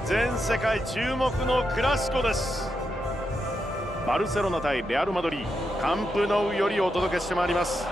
全世界注目のクラシコです。バルセロナ対レアル・マドリーカンプノウよりお届けしてまいります。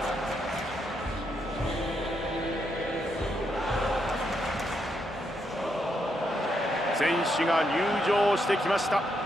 選手が入場してきました。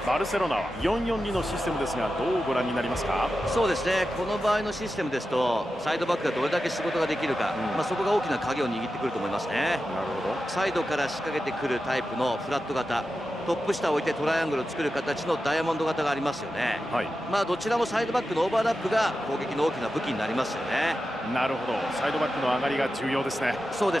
バルセロナは442のシステムですがどうご覧になりますか？そうですね。この場合のシステムですとサイドバックがどれだけ仕事ができるか、うん、まあ、そこが大きな鍵を握ってくると思いますね。なるほど。サイドから仕掛けてくるタイプのフラット型トップ下を置いてトライアングルを作る形のダイヤモンド型がありますよね、はい、まあどちらもサイドバックのオーバーラップが攻撃の大きな武器になりますよね。なるほど。サイドバックの上がりが重要ですね。そうで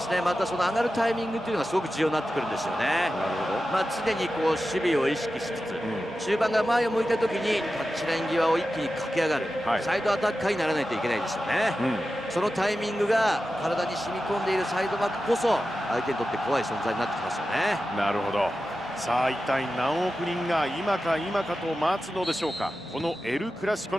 すね。またその上がるタイミングというのがすごく重要になってくるんですよね。なるほど。まあ常にこう守備を意識しつつ、うん、中盤が前を向いた時にタッチライン際を一気に駆け上がる、はい、サイドアタッカーにならないといけないですよね、うん、そのタイミングが体に染み込んでいるサイドバックこそ相手にとって怖い存在になってきますよね。なるほどさあ一体何億人が今か今かと待つのでしょうか。このエル・クラシコ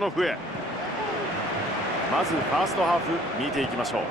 の笛。まずファーストハーフ見ていきましょう。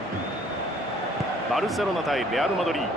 バルセロナ対レアル・マドリー。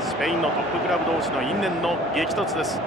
スペインのトップクラブ同士の因縁の激突です。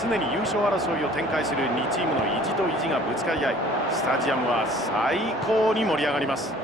常に優勝争いを展開する2チームの意地と意地がぶつかり合いスタジアムは最高に盛り上がります。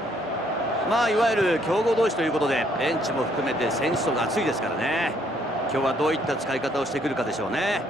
まあいわゆる強豪同士ということでベンチも含めて選手層が厚いですからね。今日はどういった使い方をしてくるかでしょうね。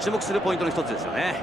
注目するポイントの一つですよね。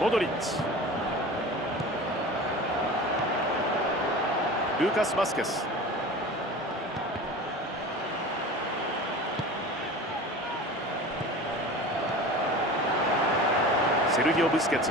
モドリッチ。ルーカス・バスケス。ルギオ・ブスケツ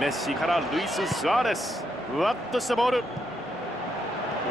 メッシからルイス・スアレス。ふわっとしたボール。ボ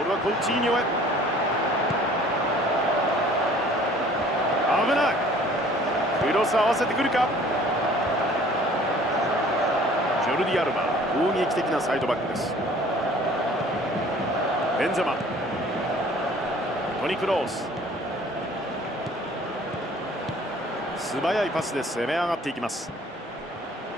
ールはコンチーニョへ。危ない。クロス合わせてくるか。ジョルディ・アルバ攻撃的なサイドバックです。ベンゼマ。トニ・クロース。素早いパスで攻め上がっていきます。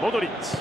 モドリッチ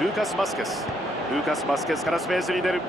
ルーカス・バスケスルーカス・バスケスからスペースに出る。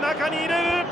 中に入れる。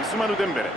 ウスマル・デンベレ。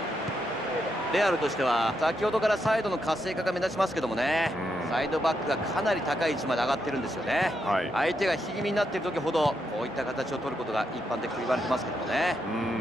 レアルとしては先ほどからサイドの活性化が目立ちますけどもね、サイドバックがかなり高い位置まで上がってるんですよね、はい、相手が引き気味になっている時ほどこういった形を取ることが一般的と言われてますけどもね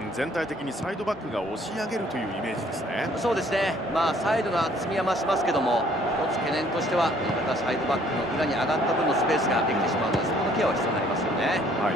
うん全体的にサイドバックが押し上げるというイメージですね。そうですね。まあサイドの厚みは増しますけども一つ懸念としては味方サイドバックの裏に上がった分のスペースができてしまうのでそこのケアは必要になりますよね。はい。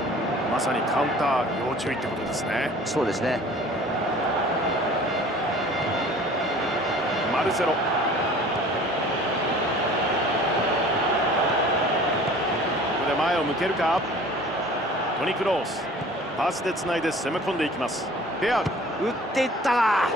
まさにカウンター要注意ってことですね。そうですね。マルセロ。ここで前を向けるか。トニ・クロースパスでつないで攻め込んでいきます。ペアル打っていった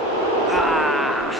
あ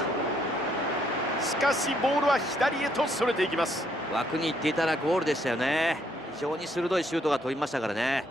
しかしボールは左へとそれていきます。枠に行っていたらゴールでしたよね。非常に鋭いシュートが飛びましたからね。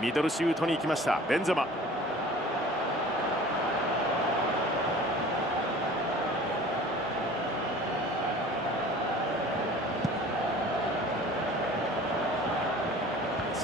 ミドルシュートに行きました。ベンゼマ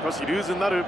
少しルーズになる。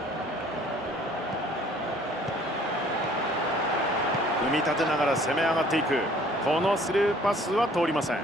組み立てながら攻め上がっていく。このスルーパスは通りません。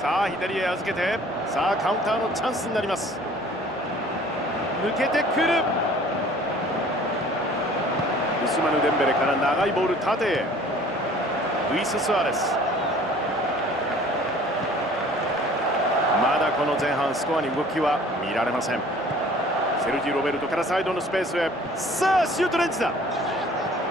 さあ左へ預けて。さあカウンターのチャンスになります。抜けてくる。ウスマヌ・デンベレから長いボール縦へルイス・スアレス。まだこの前半スコアに動きは見られません。セルジー・ロベルトからサイドのスペースへ。さあシュートレンジだ。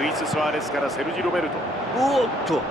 ルイス・スアレスからセルジー・ロベルト。おっと。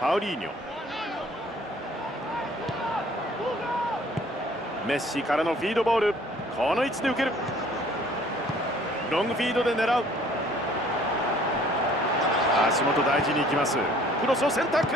パウリーニョ。メッシからのフィードボール。この位置で受けるロングフィードで狙う。足元大事にいきます。クロスを選択。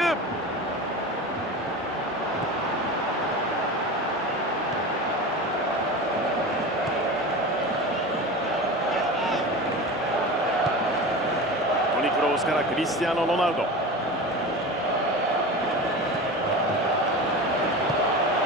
トニクロースからクリスティアーノ・ロナウド。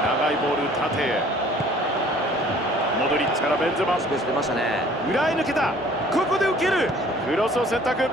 長いボール縦へからベンゼマスペース出ましたね。裏へ抜けた。ここで受ける。クロスを選択。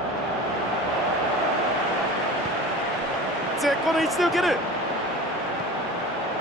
絶好の位置で受ける。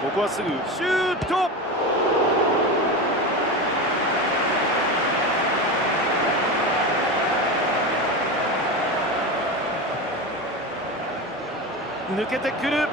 ここはすぐ。シュート。抜けてくる。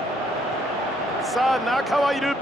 さあ中はいる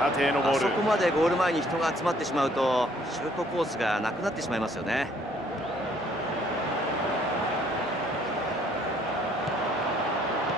縦へのボール。あそこまでゴール前に人が集まってしまうとシュートコースがなくなってしまいますよね。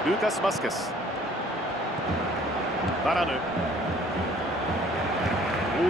ルーカス・バスケス。バラヌ。大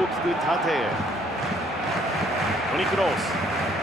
きく縦へ。トニクロース。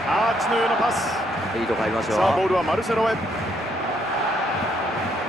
アーチのようなパス。リード変わりますよさあボールはマルセロへ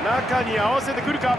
中に合わせてくるか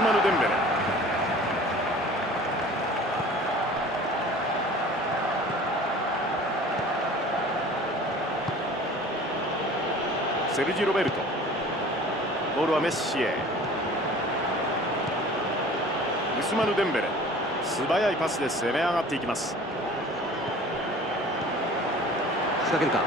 スマヌ・デンベレ。セルジ・ロベルト。ボールはメッシへ。ウスマヌ・デンベレ。素早いパスで攻め上がっていきます。仕掛けるか？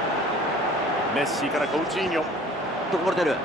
メッシからコウチーニョ。とこぼれてる？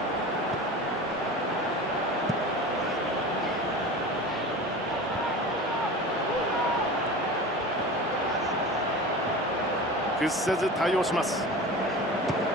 屈せず対応します。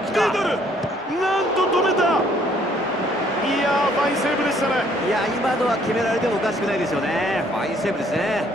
ミドルなんと止めた。いやーファインセーブでしたね。いや今のは決められてもおかしくないですよね。ファインセーブですね。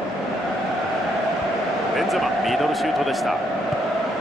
ベンゼマミドルシュートでした。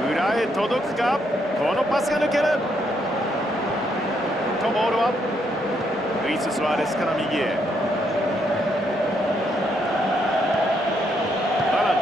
裏へ届くか？このパスが抜ける。とボールはルイス・スアレスから右へバラン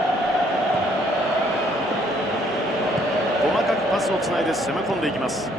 細かくパスをつないで攻め込んでいきます。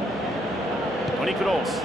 トニ・クロース。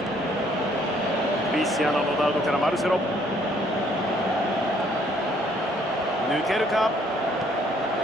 クリスティアーノ・ロナウドからマルセロ。抜けるか？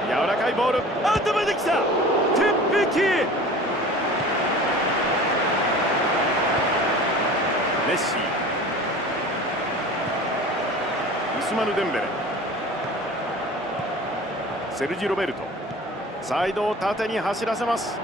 柔らかいボール。頭できた鉄壁！メッシ。ウスマヌ・デンベレ。セルジ・ロベルト。サイドを縦に走らせます。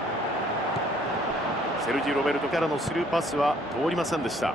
セルジ・ロベルトからのスルーパスは通りませんでした。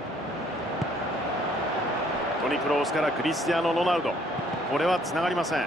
トニ・クロースからクリスティアーノ・ロナウド。これはつながりません。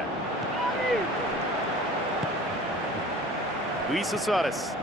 ルイス・スアレス。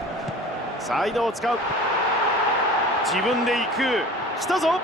サイドを使う。自分で行く。来たぞ。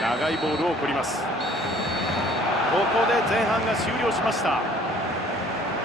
長いボールを送ります。ここで前半が終了しました。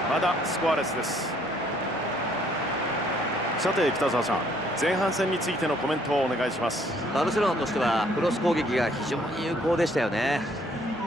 まだスコアレスです。さて北澤さん前半戦についてのコメントをお願いします。バルセロナとしてはクロス攻撃が非常に有効でしたよね。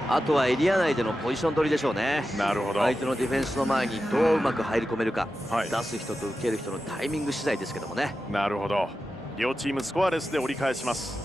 あとはエリア内でのポジション取りでしょうね。なるほど。相手のディフェンスの前にどううまく入り込めるか、はい。出す人と受ける人のタイミング次第ですけどもね。なるほど。両チームスコアレスで折り返します。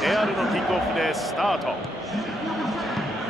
レアルのキックオフでスタート。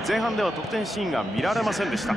前半では得点シーンが見られませんでした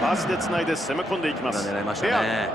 パスでつないで攻め込んでいきます。狙いましたね。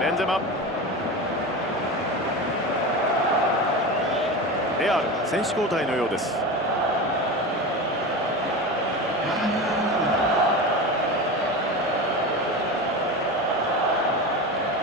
ベンゼマレア。ル選手交代のようです。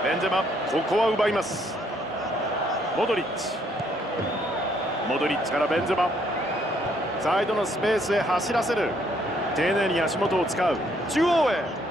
ベンゼマここは奪います。モドリッチモドリッチからベンゼマサイドのスペースへ走らせる。丁寧に足元を使う。中央へ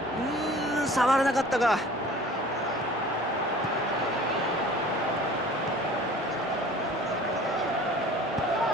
うん触らなかったか。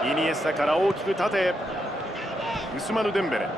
イニエスタから大きく縦へ。ウスマヌ・デンベレ。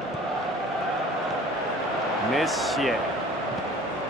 メッシへ。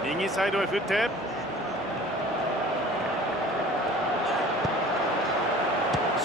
右サイドへ振って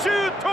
シュート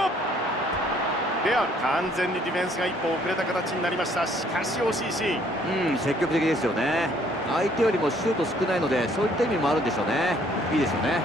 レアル完全にディフェンスが一歩遅れた形になりました。しかし惜しいシーン。うん積極的ですよね。相手よりもシュート少ないのでそういった意味もあるんでしょうね。いいですよね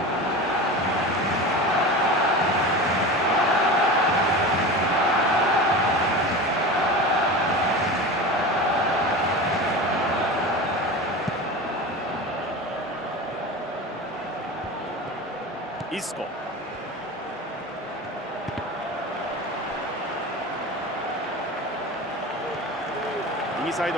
イスコ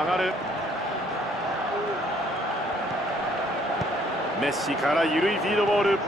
上がる。メッシから緩いフィードボール。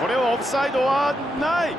これはオフサイドはない。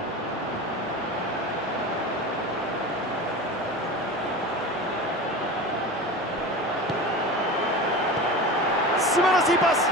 素晴らしいパス。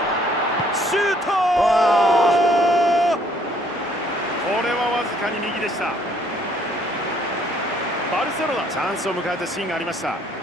シュートこれはわずかに右でした。バルセロナ。チャンスを迎えたシーンがありました。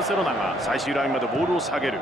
ルセロナが最終ラインまでボールを下げる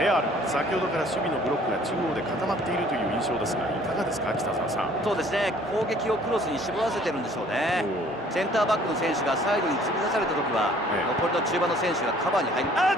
レアル先ほどから守備のブロックが中央で固まっているという印象ですがいかがですか北澤さん。そうですね攻撃をクロスに絞らせてるんでしょうね。センターバックの選手がサイドに突き出された時は、ええ、残りの中盤の選手がカバーに入る。頭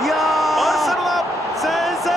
いやバルセロナ先制。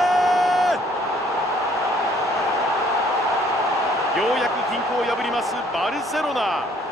ようやく均衡を破りますバルセロナ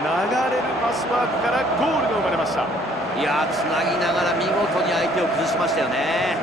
流れるパスワークからゴールが生まれました。いやつなぎながら見事に相手を崩しましたよね。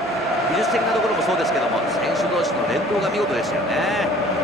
技術的なところもそうですけども選手同士の連動が見事でしたよね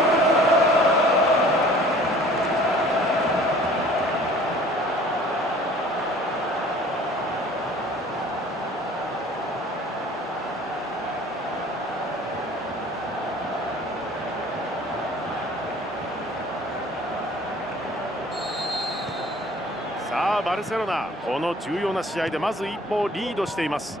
バルセロナこの重要な試合でまず一歩リードしています。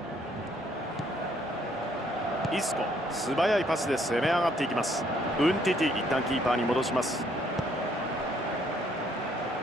イスコ素早いパスで攻め上がっていきます。ウンティティ一旦キーパーに戻します。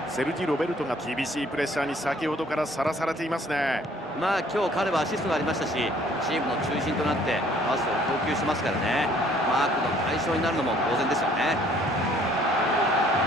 セルジ・ロベルトが厳しいプレッシャーに先ほどからさらされていますね。まあ今日彼はアシストがありましたしチームの中心となってパスを供給しますからね。マークの対象になるのも当然ですよね。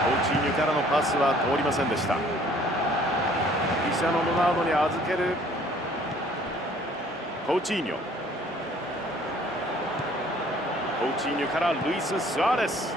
コーチーニュからのパスは通りませんでしたシャノ・ロナウドに預ける。コーチーニョ。コーチーニョからルイス・スアレス。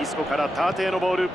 イスコからターテへのボール。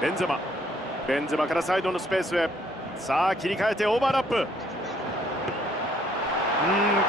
ベンゼマ。ベンゼマからサイドのスペースへ。さあ切り替えてオーバーラップ。うん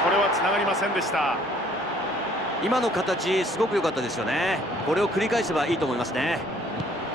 これはつながりませんでした。今の形すごく良かったですよね。これを繰り返せばいいと思いますね。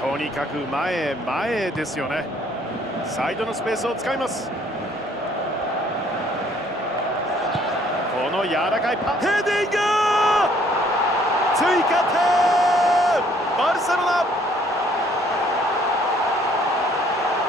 とにかく前へ前へですよね。サイドのスペースを使います。この柔らかいパヘディング!追加点!バルセロナ。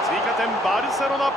追加点バルセロナ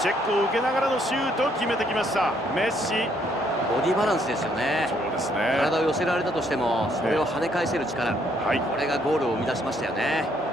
チェックを受けながらのシュートを決めてきました。メッシ。ボディバランスですよね。そうですね。体を寄せられたとしてもそれを跳ね返せる力、はい、これがゴールを生み出しましたよね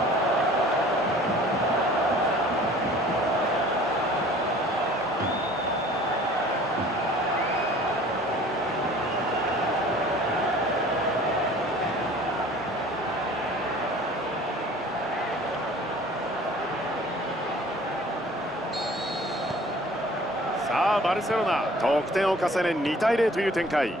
さあバルセロナ得点を重ね2対0という展開。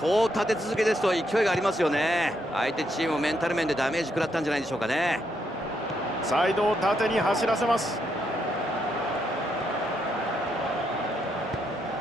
こう立て続けですと勢いがありますよね。相手チームもメンタル面でダメージ食らったんじゃないでしょうかね。サイドを縦に走らせます。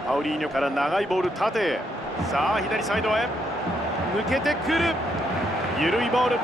パウリーニョから長いボール縦へさあ左サイドへ。抜けてくる。緩いボール。うん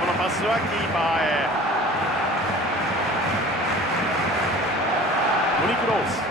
このパスはキーパーへ。トニ・クロース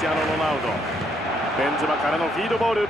クリスティアーノ・ロナウド。ベンズマからのフィードボール。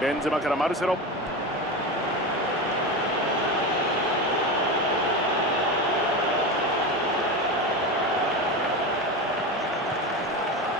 ベンズマからマルセロ。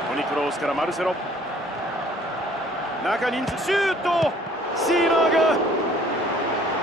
トニ・クロースからマルセロ。中人数シュート。シーナーが。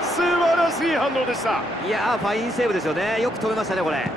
素晴らしい反応でした。いやファインセーブですよね。よく止めましたねこれ。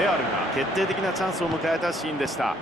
レアルが決定的なチャンスを迎えたシーンでした。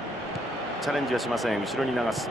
チャレンジはしません。後ろに流す。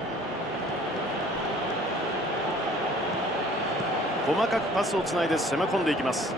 細かくパスをつないで攻め込んでいきます。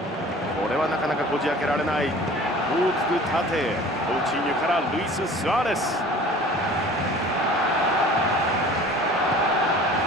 これはなかなかこじ開けられない。大きく縦へ。オウチーニュからルイス・スアレス。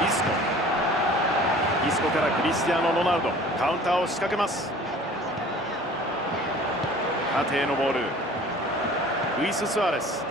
イスコ。イスコからクリスティアーノ・ロナウド。カウンターを仕掛けます。縦へのボール。ルイス・スアレス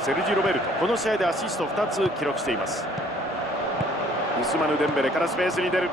セルジ・ロベルトこの試合でアシスト2つ記録しています。ウスマヌ・デンベレからスペースに出る。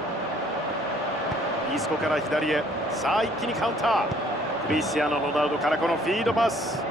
イスコから左へ。さあ一気にカウンター。クリスティアーノ・ロナウドからこのフィードパス。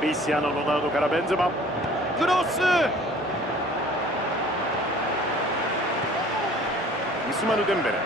クリスティアーノ・ロナウドからベンゼマ。クロス。ウスマヌ・デンベレ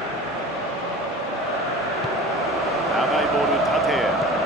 長いボール縦へ。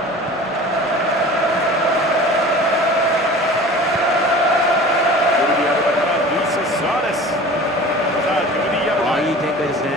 いい展開ですね。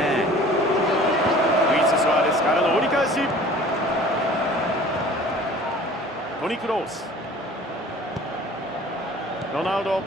ルイス・スアレスからの折り返し。トニ・クロース。ロナウド。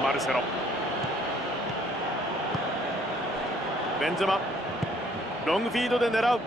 マルセロベンゼマ。ロングフィードで狙う。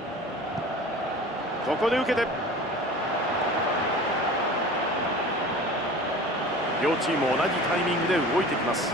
ここで受けて。両チーム同じタイミングで動いてきます。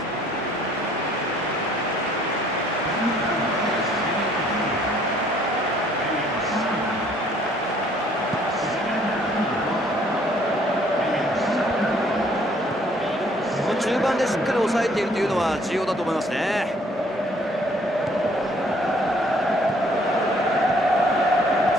中盤でしっかり抑えているというのは重要だと思いますね。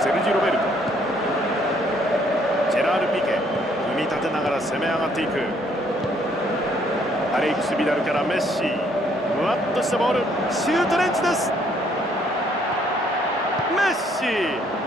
セルジ・ロベルト。ジェラール・ピケ。組み立てながら攻め上がっていく。アレックス・ビダルからメッシ。ふわっとしたボール。シュートレンチです。メッシ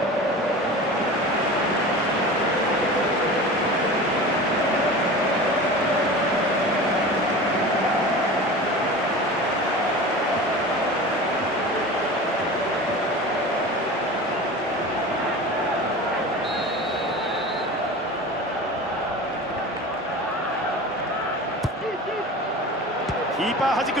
キーパーはじく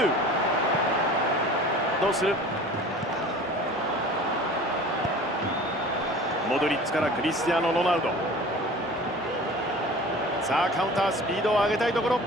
どうするモドリッチからクリスティアーノ・ロナウド。さあカウンタースピードを上げたいところ。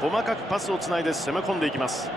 細かくパスをつないで攻め込んでいきます。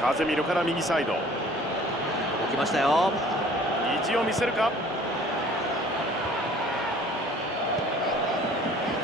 カゼミロから右サイド。起きましたよ。意地を見せるか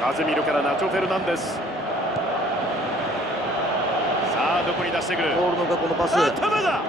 カゼミロからナチョ・フェルナンデス。さあどこに出してくる？ゴールのがこのパス。あダメだ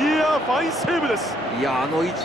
いやファインセーブです。いやあの位置。試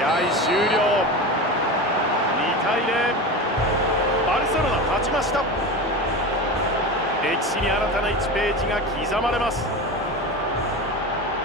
合終了。2対0バルセロナ勝ちました。歴史に新たな1ページが刻まれます。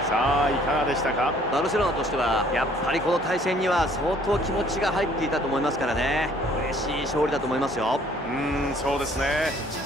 さあいかがでしたか？バルセロナとしてはやっぱりこの対戦には相当気持ちが入っていたと思いますからね嬉しい勝利だと思いますよ。うーんそうですね。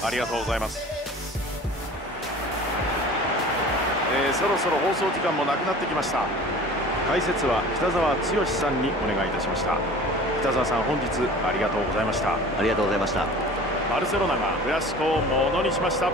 ありがとうございます、えーそろそろ放送時間もなくなってきました。解説は北澤剛さんにお願いいたしました。北澤さん本日ありがとうございました。ありがとうございました。バルセロナがクラシコをものにしました